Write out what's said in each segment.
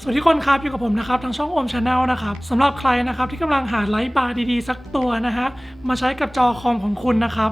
สวัสดีทุกคนครับอยู่กับผมนะครับทางช่องโอมชาแนลนะครับสำหรับใครนะครับที่กำลังหาไลท์บาร์ดีๆ สักตัวนะฮะมาใช้กับจอคอมของคุณนะครับ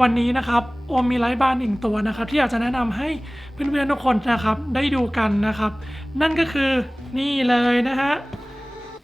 วันนี้นะครับโอมมีไลท์บาร์หนึ่งตัวนะครับ ที่อยากจะแนะนำให้เพื่อนๆทุกคนนะครับได้ดูกันนะครับ นั่นก็คือนี่เลยนะฮะ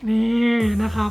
นี่นะครับ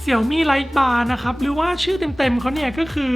เสี่ยวมี่ไลท์บาร์นะครับหรือว่าชื่อเต็มๆเขาเนี่ยก็คือ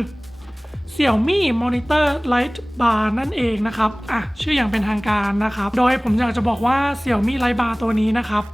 เสี่ยวมี่มอนิเตอร์ไลท์บาร์นั่นเองนะครับอะชื่ออย่างเป็นทางการนะครับ โดยผมอยากจะบอกว่าเสี่ยวมี่ไลท์บาร์ตัวนี้นะครับ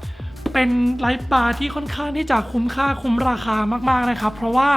เป็นไลท์บาร์ที่ค่อนข้างที่จะคุ้มค่าคุ้มราคามากๆนะครับ เพราะว่า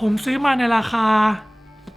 ผมซื้อมาในราคา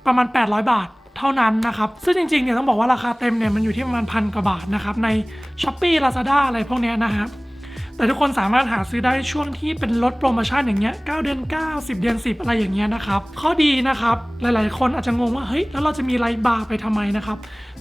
ประมาณ 800 บาทเท่านั้นนะครับ ซึ่งจริงๆเนี่ยต้องบอกว่าราคาเต็มเนี่ยมันอยู่ที่ประมาณพันกว่าบาทนะครับใน s h อ p e e Lazada อะไรพวกเนี้ยนะครับ แต่ทุกคนสามารถหาซื้อได้ช่วงที่เป็นลดโปรโมชั่นอย่างเงี้ย 9 เดือน 9 10 เดือน 10 อะไรอย่างเงี้ยนะครับ ข้อดีนะครับ หลายๆ คนอาจจะงงว่า เฮ้ย แล้วเราจะมีไลท์บาร์ไปทำไมนะครับ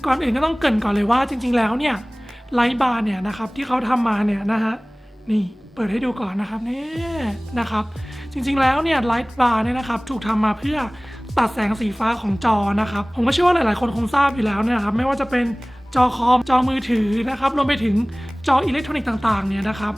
ก่อนอื่นก็ต้องเกริ่นก่อนเลยว่าจริง ๆ แล้วเนี่ยไลท์บาร์เนี่ยนะครับที่เขาทำมาเนี่ยนะฮะ นี่เปิดให้ดูก่อนนะครับนี่นะครับ จริงๆแล้วเนี่ยไลท์บาร์เนี่ยนะครับถูกทำมาเพื่อตัดแสงสีฟ้าของจอนะครับ ผมก็เชื่อว่าหลายๆ คนคงทราบอยู่แล้วนะครับ ไม่ว่าจะเป็น จอคอม จอมือถือนะครับ รวมไปถึงจออิเล็กทรอนิกส์ต่างๆ เนี่ยนะครับ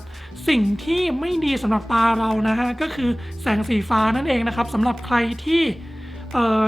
สิ่งที่ไม่ดีสำหรับตาเรานะฮะ ก็คือแสงสีฟ้านั่นเองนะครับสำหรับใครที่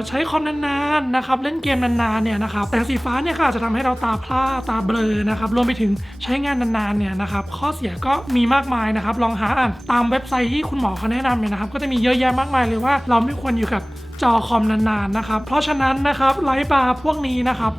ใช้คอมนานๆนะครับเล่นเกมนานๆเนี่ยนะครับแสงสีฟ้าเนี่ยก็อาจจะทำให้เราตาพร่าตาเบลอนะครับรวมไปถึงใช้งานนานๆเนี่ยนะครับข้อเสียก็มีมากมายนะครับลองหาอ่านตามเว็บไซต์ที่คุณหมอเขาแนะนำเนี่ยนะครับก็จะมีเยอะแยะมากมายเลยว่าเราไม่ควรอยู่กับจอคอมนานๆนะครับเพราะฉะนั้นนะครับไลท์บาร์พวกนี้นะครับ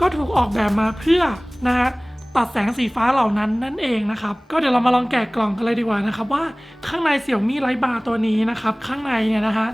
ก็ถูกออกแบบมาเพื่อนะฮะตัดแสงสีฟ้าเหล่านั้นนั่นเองนะครับ ก็เดี๋ยวเรามาลองแกะกล่องกันเลยดีกว่านะครับ ว่าข้างในเสี่ยวมี่ไลบาร์ตัวนี้นะครับ ข้างในเนี่ยนะฮะ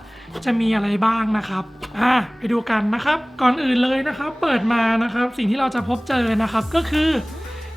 จะมีอะไรบ้างนะครับอ่าไปดูกันนะครับ ก่อนอื่นเลยนะครับ เปิดมานะครับสิ่งที่เราจะพบเจอนะครับก็คือ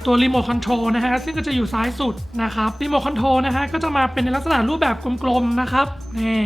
ตัวรีโมทคอนโทรลนะฮะซึ่งก็จะอยู่ซ้ายสุดนะครับรีโมทคอนโทรลนะฮะก็จะมาเป็นในลักษณะรูปแบบกลมๆนะครับนี่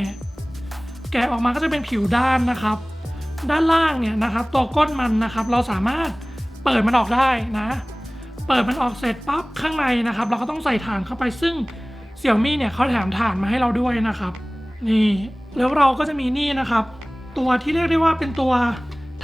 แกะออกมาก็จะเป็นผิวด้านนะครับ ด้านล่างเนี่ยนะครับ ตัวก้นมันนะครับ เราสามารถเปิดมันออกได้นะ เปิดมันออกเสร็จปั๊บข้างในนะครับ เราก็ต้องใส่ถ่านเข้าไปซึ่งเสี่ยมี่เนี่ยเขาแถมถ่านมาให้เราด้วยนะครับ นี่แล้วเราก็จะมีนี่นะครับ ตัวที่เรียกได้ว่าเป็นตัว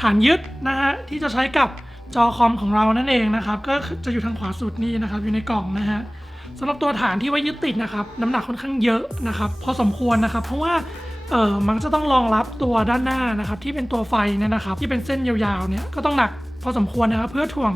ฐานยึดนะฮะที่จะใช้กับจอคอมของเรานั่นเองนะครับ ก็จะอยู่ทางขวาสุดนี่นะครับ อยู่ในกล่องนะฮะสำหรับตัวฐานที่ไว้ยึดติดนะครับ น้ำหนักค่อนข้างเยอะนะครับ พอสมควรนะครับ เพราะว่า เออมันจะต้องรองรับตัวด้านหน้านะครับที่เป็นตัวไฟเนี่ยนะครับที่เป็นเส้นยาวๆเนี่ยก็ต้องหนักพอสมควรนะครับเพื่อถ่วง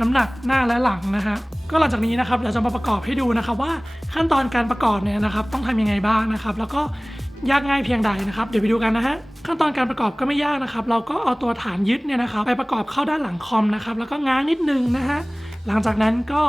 น้ำหนักหน้าและหลังนะฮะก็หลังจากนี้นะครับเดี๋ยวจะมาประกอบให้ดูนะครับว่าขั้นตอนการประกอบเนี่ยนะครับต้องทำยังไงบ้างนะครับแล้วก็ยากง่ายเพียงใดนะครับ เดี๋ยวไปดูกันนะฮะขั้นตอนการประกอบก็ไม่ยากนะครับ เราก็เอาตัวฐานยึดเนี่ยนะครับไปประกอบเข้าด้านหลังคอมนะครับแล้วก็ง้างนิดนึงนะฮะหลังจากนั้นก็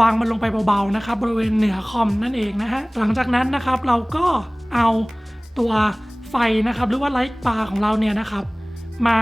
วางมันลงไปเบาๆนะครับบริเวณเหนือคอมนั่นเองนะฮะหลังจากนั้นนะครับเราก็เอา ตัวไฟนะครับ หรือว่าไลท์บาร์ของเราเนี่ยนะครับ มา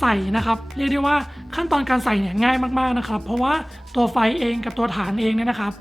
ใส่นะครับ เรียกได้ว่าขั้นตอนการใส่เนี่ยง่ายมากๆนะครับ เพราะว่าตัวไฟเองกับตัวฐานเองเนี่ยนะครับ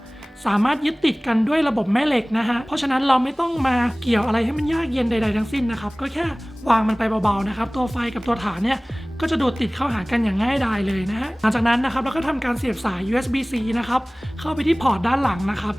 สามารถยึดติดกันด้วยระบบแม่เหล็กนะฮะเพราะฉะนั้นเราไม่ต้องมาเกี่ยวอะไรให้มันยากเย็นใด ๆ ทั้งสิ้นนะครับ ก็แค่วางมันไปเบาๆนะครับ ตัวไฟกับตัวฐานเนี่ยก็จะดูดติดเข้าหากันอย่างง่ายดายเลยนะฮะหลังจากนั้นนะครับเราก็ทำการเสียบสาย USB-C นะครับเข้าไปที่พอร์ตด้านหลังนะครับ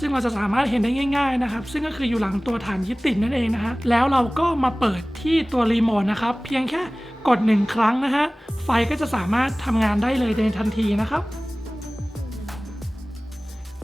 ซึ่งเราจะสามารถเห็นได้ง่าย ๆนะครับ ซึ่งก็คืออยู่หลังตัวฐานยึดติดนั่นเองนะฮะแล้วเราก็มาเปิดที่ตัวรีโมทนะครับ เพียงแค่กดหนึ่งครั้งนะฮะไฟก็จะสามารถทำงานได้เลยในทันทีนะครับ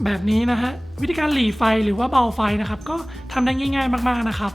แบบนี้นะฮะวิธีการหลีไฟหรือว่าเบาไฟนะครับ ก็ทำได้ง่าย ๆมากๆนะครับ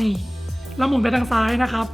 นี่เราหมุนไปทางซ้ายนะครับ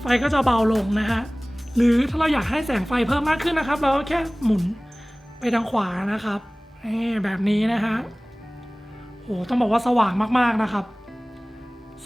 ไฟก็จะเบาลงนะฮะหรือถ้าเราอยากให้แสงไฟเพิ่มมากขึ้นนะครับ เราก็แค่หมุนไปทางขวานะครับ นี่แบบนี้นะฮะโหต้องบอกว่าสว่างมากๆนะครับ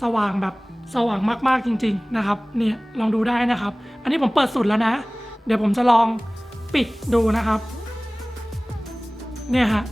สว่างแบบสว่างมากๆจริง ๆ นะครับ เนี่ยลองดูได้นะครับ อันนี้ผมเปิดสุดแล้วนะ เดี๋ยวผมจะลองปิดดูนะครับ เนี่ยฮะ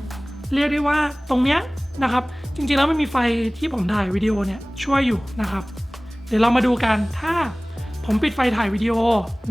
เรียกได้ว่าตรงเนี้ยนะครับ จริงๆแล้วไมันมีไฟที่ผมถ่ายวิดีโอเนี่ยช่วยอยู่นะครับ เดี๋ยวเรามาดูกันถ้าผมปิดไฟถ่ายวิดีโอ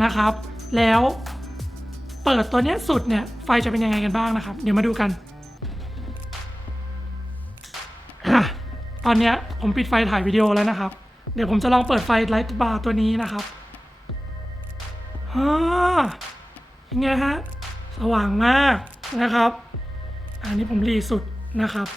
นะครับ แล้ว เปิดตัวเนี้ยสุดเนี่ยไฟจะเป็นยังไงกันบ้างนะครับ เดี๋ยวมาดูกันอะตอนนี้ผมปิดไฟถ่ายวิดีโอแล้วนะครับ เดี๋ยวผมจะลองเปิดไฟไลท์บาร์ตัวนี้นะครับฮ่ายังไงฮะ สว่างมากนะครับ อันนี้ผมรีสุดนะครับ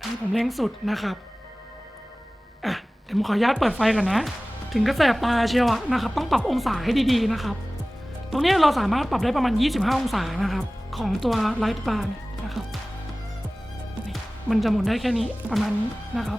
อันนี้ผมเร่งสุดนะครับ อะ เดี๋ยวผมขออนุญาตเปิดไฟก่อนนะ ถึงก็แสบตาเชียวอะนะครับ ต้องปรับองศาให้ดีๆนะครับ ตรงนี้เราสามารถปรับได้ประมาณ 25 องศานะครับ ของตัวไลท์บาร์เนี่ยนะครับมันจะหมุนได้แค่นี้ประมาณนี้นะครับ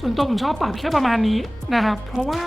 ส่วนตัวผมชอบปรับแค่ประมาณนี้นะครับ เพราะว่า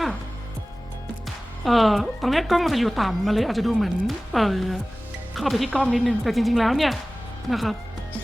เอ่อตรงนี้กล้องมันจะอยู่ต่ำมันเลยอาจจะดูเหมือนเอ่อเข้าไปที่กล้องนิดนึง แต่จริง ๆ แล้วเนี่ยนะครับ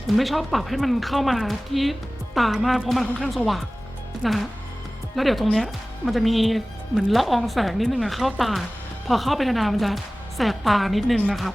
ผมไม่ชอบปรับให้มันเข้ามาที่ตามากเพราะมันค่อนข้างสว่างนะฮะ แล้วเดี๋ยวตรงเนี้ยมันจะมีเหมือนละอองแสงนิดนึงอะเข้าตา พอเข้าไปนานๆมันจะแสบตานิดนึงนะครับ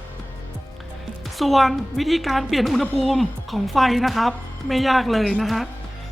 ส่วนวิธีการเปลี่ยนอุณหภูมิของไฟนะครับ ไม่ยากเลยนะฮะ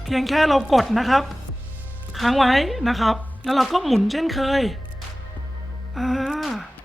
เพียงแค่เรากดนะครับ ค้างไว้นะครับ แล้วเราก็หมุนเช่นเคยอ่า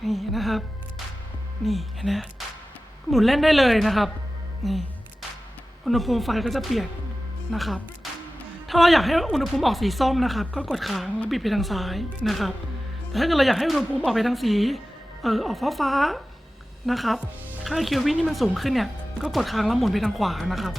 นี่นะครับ นี่เห็นไหมหมุนเล่นได้เลยนะครับนี่อุณหภูมิไฟก็จะเปลี่ยนนะครับ ถ้าเราอยากให้อุณหภูมิออกสีส้มนะครับ ก็กดค้างแล้วบิดไปทางซ้ายนะครับ แต่ถ้าเกิดเราอยากให้อุณหภูมิออกไปทางสีเออออกฟ้าฟ้าๆนะครับ ค่าเคลวินที่มันสูงขึ้นเนี่ย ก็กดค้างแล้วหมุนไปทางขวานะครับ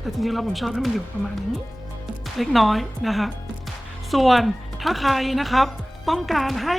แต่จริงๆแล้วผมชอบให้มันอยู่ประมาณนี้ เล็กน้อยนะฮะ ส่วนถ้าใครนะครับต้องการให้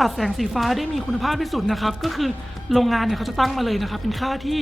ตัดแสงสีฟ้าได้มีคุณภาพที่สุดนะครับ ก็คือโรงงานเนี่ยเขาจะตั้งมาเลยนะครับ เป็นค่าที่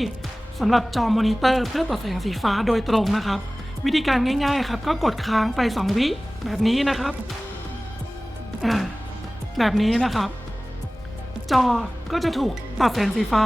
สำหรับจอมอนิเตอร์ เพื่อตัดแสงสีฟ้าโดยตรงนะครับ วิธีการง่าย ๆ ครับ ก็กดค้างไป 2 วิแบบนี้นะครับอ่าแบบนี้นะครับ จอก็จะถูกตัดแสงสีฟ้า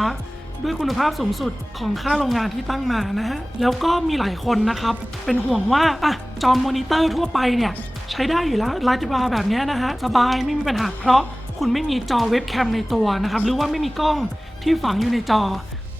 ด้วยคุณภาพสูงสุดของค่าโรงงานที่ตั้งมานะฮะ แล้วก็มีหลายคนนะครับ เป็นห่วงว่าอะจอมอนิเตอร์ทั่วไปเนี่ย ใช้ได้อยู่แล้วไลท์บาร์แบบนี้นะฮะ สบายไม่มีปัญหาเพราะคุณไม่มีจอเว็บแคมในตัวนะครับ หรือว่าไม่มีกล้องที่ฝังอยู่ในจอ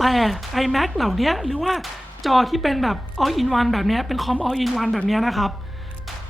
แต่ iMac เหล่านี้หรือว่า จอที่เป็นแบบ all in one แบบนี้เป็นคอม all in one แบบนี้นะครับ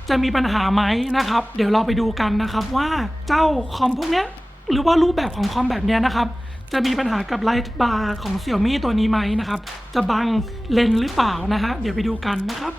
จะมีปัญหาไหมนะครับ เดี๋ยวเราไปดูกันนะครับว่าเจ้าคอมพวกนี้หรือว่ารูปแบบของคอมแบบนี้นะครับ จะมีปัญหากับไลท์บาร์ของ Xiaomi ตัวนี้ไหมนะครับ จะบังเลนหรือเปล่านะฮะเดี๋ยวไปดูกันนะครับ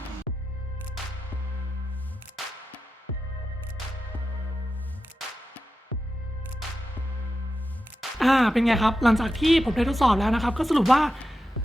อ่าเป็นไงครับ หลังจากที่ผมได้ทดสอบแล้วนะครับ ก็สรุปว่า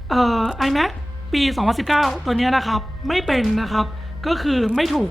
เอ่อ iMac ปี 2019 ตัวนี้นะครับ ไม่เป็นนะครับ ก็คือไม่ถูก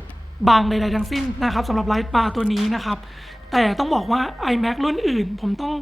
บังใดๆทั้งสิ้นนะครับสำหรับไลท์บาร์ตัวนี้นะครับ แต่ต้องบอกว่า iMac รุ่นอื่น ผมต้อง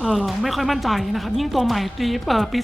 เออไม่ค่อยมั่นใจนะครับ ยิ่งตัวใหม่ปีเออปี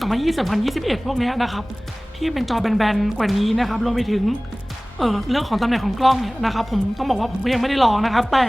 2020-2021 พวกนี้นะครับ ที่เป็นจอแบนๆ กว่านี้นะครับรวมไปถึงเออเรื่องของตำแหน่งของกล้องเนี่ยนะครับ ผมต้องบอกว่าผมก็ยังไม่ได้ลองนะครับ แต่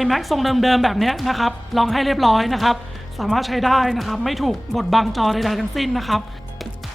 iMac ทรงเดิมๆ แบบนี้นะครับลองให้เรียบร้อยนะครับ สามารถใช้ได้นะครับ ไม่ถูกบดบังจอใดๆทั้งสิ้นนะครับ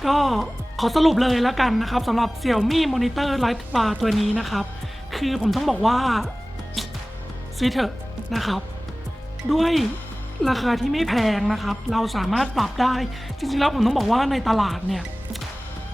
ก็ ขอสรุปเลยแล้วกันนะครับสำหรับ Xiaomi Monitor Light Bar ตัวนี้นะครับ คือผมต้องบอกว่าซื้อเถอะนะครับ ด้วยราคาที่ไม่แพงนะครับ เราสามารถปรับได้จริงๆแล้วผมต้องบอกว่าในตลาดเนี่ย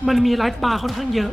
มันมีไลท์บาร์ค่อนข้างเยอะ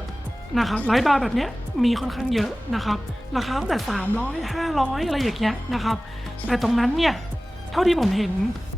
นะครับไลท์บาร์แบบนี้มีค่อนข้างเยอะนะครับ ราคาตั้งแต่ 300 500 อะไรอย่างเงี้ยนะครับ แต่ตรงนั้นเนี่ย เท่าที่ผมเห็น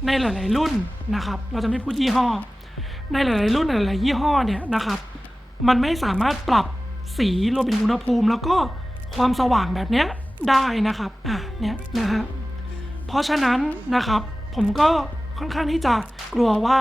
ในหลาย ๆ รุ่นนะครับ เราจะไม่พูดยี่ห้อ ในหลายๆรุ่นหลายๆยี่ห้อเนี่ยนะครับ มันไม่สามารถปรับสีรวมเป็นอุณหภูมิ แล้วก็ความสว่างแบบเนี้ยได้นะครับอะเนี่ยนะฮะเพราะฉะนั้นนะครับผมก็ค่อนข้างที่จะกลัวว่า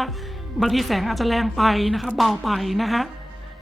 บางทีแสงอาจจะแรงไปนะครับเบาไปนะฮะ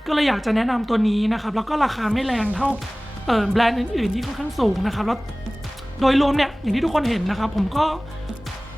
ก็เลยอยากจะแนะนำตัวนี้นะครับ แล้วก็ราคาไม่แรงเท่าแบรนด์อื่นๆที่ค่อนข้างสูงนะครับแล้วโดยรวมเนี่ยอย่างที่ทุกคนเห็นนะครับ ผมก็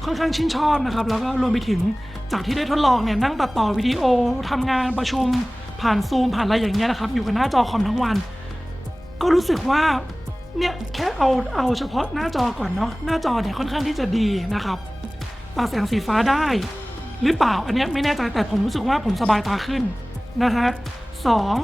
ค่อนข้างชื่นชอบนะครับ แล้วก็รวมไปถึงจากที่ได้ทดลองเนี่ยนั่งตัดต่อวิดีโอทำงานประชุมผ่านซูมผ่านอะไรอย่างเงี้ยนะครับ อยู่กับหน้าจอคอมทั้งวัน ก็รู้สึกว่าเนี่ยแค่เอาเอาเฉพาะหน้าจอก่อนเนาะหน้าจอเนี่ยค่อนข้างที่จะดีนะครับตัดแสงสีฟ้าได้ หรือเปล่าอันเนี้ยไม่แน่ใจแต่ผมรู้สึกว่าผมสบายตาขึ้นนะฮะสอง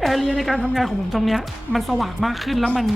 แอเรียในการทำงานของผมตรงเนี้ยมันสว่างมากขึ้นแล้วมัน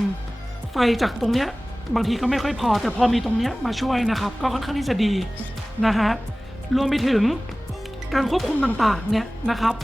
ไฟจากตรงเนี้ย บางทีก็ไม่ค่อยพอ แต่พอมีตรงนี้มาช่วยนะครับ ก็ค่อนข้างที่จะดีนะฮะรวมไปถึงการควบคุมต่างๆเนี่ยนะครับ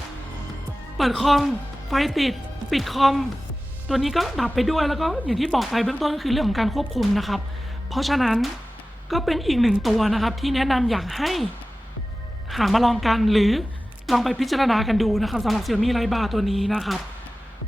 เปิดคอมไฟติดปิดคอมตัวนี้ก็ดับไปด้วยแล้วก็อย่างที่บอกไปเบื้องต้นก็คือเรื่องของการควบคุมนะครับ เพราะฉะนั้นก็เป็นอีกหนึ่งตัวนะครับที่แนะนำอยากให้หามาลองกันหรือลองไปพิจารณากันดูนะครับสำหรับ Xiaomi l i บาตัวนี้นะครับ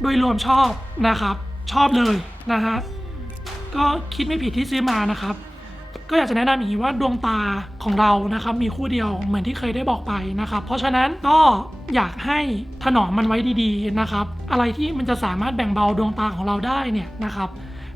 โดยรวมชอบนะครับ ชอบเลยนะฮะ ก็คิดไม่ผิดที่ซื้อมานะครับ ก็อยากจะแนะนำอย่างนี้ว่าดวงตาของเรานะครับ มีคู่เดียวเหมือนที่เคยได้บอกไปนะครับ เพราะฉะนั้นก็อยากให้ถนอมมันไว้ดีๆนะครับ อะไรที่มันจะสามารถแบ่งเบาดวงตาของเราได้เนี่ยนะครับ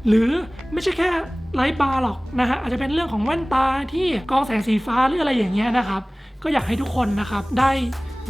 หรือไม่ใช่แค่ไลท์บาร์หรอกนะฮะอาจจะเป็นเรื่องของแว่นตาที่กรองแสงสีฟ้าหรืออะไรอย่างเงี้ยนะครับ ก็อยากให้ทุกคนนะครับได้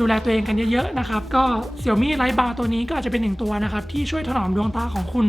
ดูแลตัวเองกันเยอะๆนะครับ ก็เสี่ยวมี่ไลท์บาร์ตัวนี้ก็อาจจะเป็นหนึ่งตัวนะครับ ที่ช่วยถนอมดวงตาของคุณ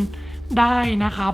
ได้นะครับ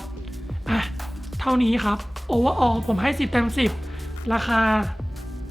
เท่านี้ครับโอเวอร์ออผมให้ 10เต็ม10 ราคา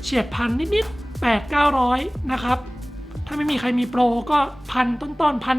เฉียดพันนิดๆ8 900 นะครับ ถ้าไม่มีใครมีโปรก็พันต้นๆพัน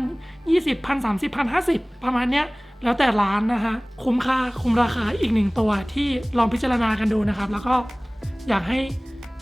ยี่สิบพันสามสิบพันห้าสิบประมาณเนี้ยแล้วแต่ร้านนะฮะ คุ้มค่าคุ้มราคาอีกหนึ่งตัวที่ลองพิจารณากันดูนะครับ แล้วก็อยากให้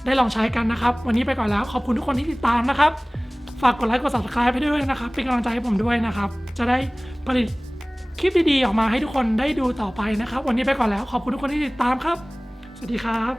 ได้ลองใช้กันนะครับ วันนี้ไปก่อนแล้วขอบคุณทุกคนที่ติดตามนะครับ ฝากกดไลค์กด subscribe ให้ด้วยนะครับ เป็นกำลังใจให้ผมด้วยนะครับ จะได้ผลิต คลิปดีๆ ออกมาให้ทุกคนได้ดูต่อไปนะครับ วันนี้ไปก่อนแล้ว ขอบคุณทุกคนที่ติดตามครับ สวัสดีครับ